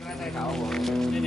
刚才在找我。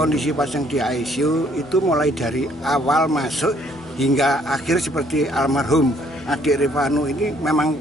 Kondisi pasien di ICU itu mulai dari awal masuk hingga akhir seperti almarhum adik Revanu ini memang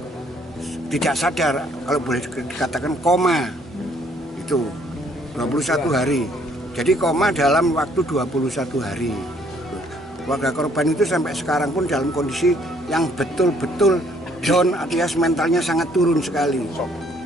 tidak sadar kalau boleh dikatakan koma. Itu 21 hari. Jadi koma dalam waktu 21 hari. Warga korban itu sampai sekarang pun dalam kondisi yang betul-betul down alias mentalnya sangat turun sekali.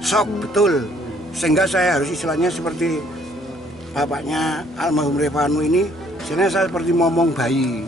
Shock betul. Sehingga saya harus istilahnya seperti bapaknya almarhum Revanu ini sebenarnya saya seperti ngomong bayi.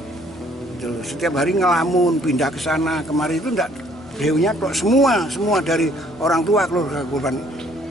Gitu setiap hari ngelamun pindah ke sana kemarin itu enggak deunya kok semua semua dari orang tua keluarga korban.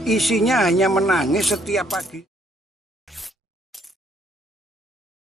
Isinya hanya menangis setiap pagi